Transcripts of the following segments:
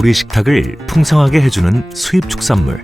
우리 식탁을 풍성하게 해주는 수입 축산물.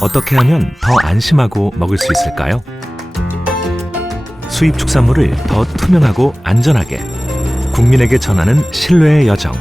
어떻게 하면 더 안심하고 먹을 수 있을까요? 수입 축산물을 더 투명하고 안전하게 국민에게 전하는 신뢰의 여정.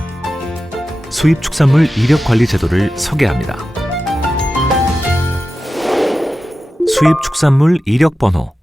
수입 축산물 이력 관리 제도를 소개합니다. 수입 축산물 이력 번호.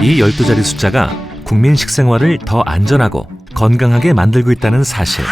이 12자리 숫자가 국민 식생활을 더 안전하고 건강하게 만들고 있다는 사실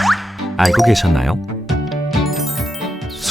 알고 계셨나요?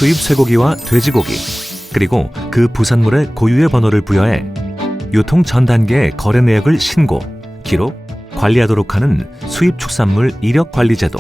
수입 쇠고기와 돼지고기 그리고 그 부산물의 고유의 번호를 부여해 유통 전 단계의 거래 내역을 신고, 기록, 관리하도록 하는 수입 축산물 이력 관리 제도.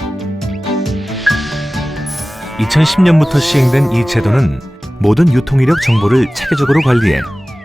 2010년부터 시행된 이 제도는 모든 유통 이력 정보를 체계적으로 관리해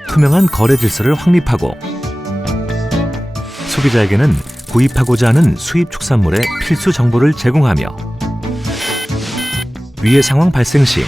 투명한 거래 질서를 확립하고 소비자에게는 구입하고자 하는 수입 축산물의 필수 정보를 제공하며 위해 상황 발생 시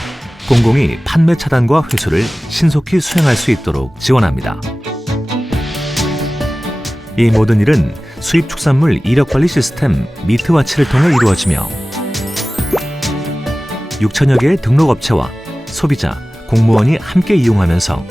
공공이 판매 차단과 회수를 신속히 수행할 수 있도록 지원합니다. 이 모든 일은 수입 축산물 이력 관리 시스템 미트와치를 통해 이루어지며 6천여 개의 등록 업체와 소비자, 공무원이 함께 이용하면서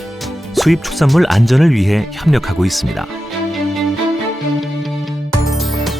수입 축산물 안전을 위해 협력하고 있습니다.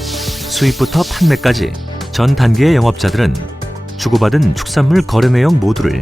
수입부터 판매까지 전 단계의 영업자들은 주고받은 축산물 거래 내용 모두를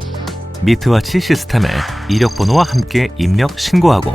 미트와치 시스템에 이력 번호와 함께 입력 신고하고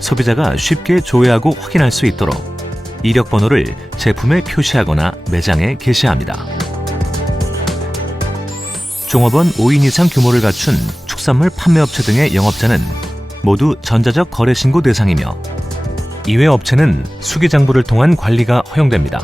소비자가 쉽게 조회하고 확인할 수 있도록 이력 번호를 제품에 표시하거나 매장에 게시합니다. 종업원 5인 이상 규모를 갖춘 축산물 판매업체 등의 영업자는 모두 전자적 거래 신고 대상이며 이외 업체는 수기장부를 통한 관리가 허용됩니다.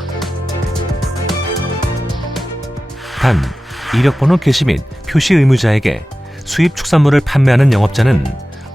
단, 이력번호 게시 및 표시 의무자에게 수입 축산물을 판매하는 영업자는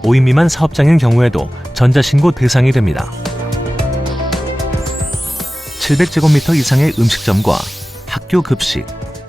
5인 미만 사업장인 경우에도 전자신고 대상이 됩니다. 700제곱미터 이상의 음식점과 학교 급식,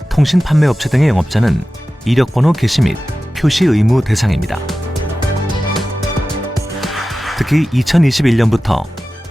통신 판매 업체 등의 영업자는 이력번호 게시 및 표시 의무 대상입니다. 특히 2021년부터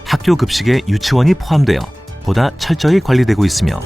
학교 급식에 유치원이 포함되어 보다 철저히 관리되고 있으며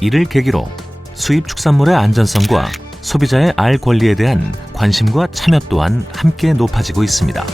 이를 계기로 수입 축산물의 안전성과 소비자의 알 권리에 대한 관심과 참여 또한 함께 높아지고 있습니다.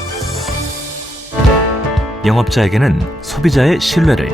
영업자에게는 소비자의 신뢰를,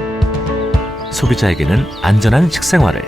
소비자에게는 안전한 식생활을,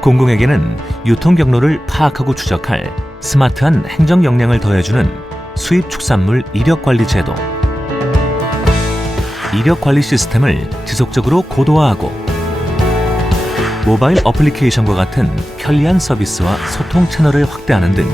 공공에게는 유통 경로를 파악하고 추적할 스마트한 행정 역량을 더해주는 수입 축산물 이력 관리 제도. 이력 관리 시스템을 지속적으로 고도화하고 모바일 어플리케이션과 같은 편리한 서비스와 소통 채널을 확대하는 등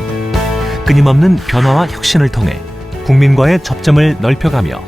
끊임없는 변화와 혁신을 통해 국민과의 접점을 넓혀가며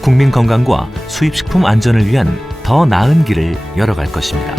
국민 건강과 수입식품 안전을 위한 더 나은 길을 열어갈 것입니다.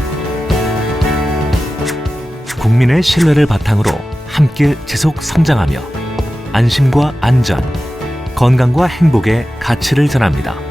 국민의 신뢰를 바탕으로 함께 지속 성장하며 안심과 안전, 건강과 행복의 가치를 전합니다.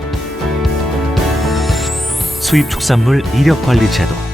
수입 축산물 이력 관리 제도